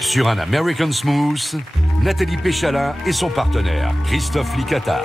Sur un American Smooth, Nathalie Péchalin et son partenaire Christophe Licata.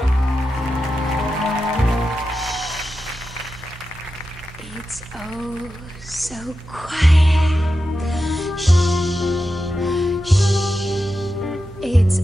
It's oh so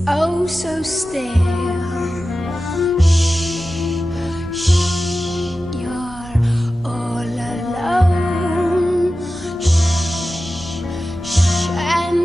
oh so still.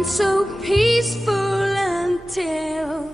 So peaceful until.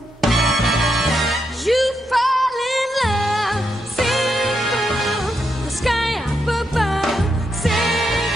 You fall in love, sing through the sky up above. Sing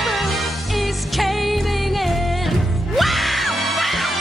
through is caving in. Wow, wow!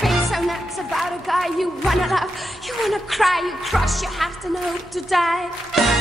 Been so nuts about a guy you wanna love, you wanna cry, you cross your heart and hope to die.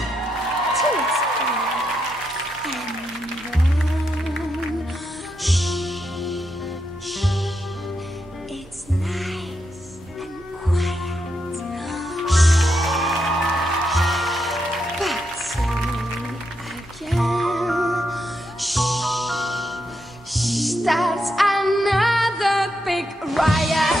Riot.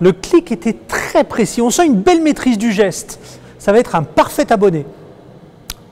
Le clic était très précis. On sent une belle maîtrise du geste. Ça va être un parfait abonné.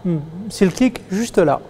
Hmm, C'est le clic juste là.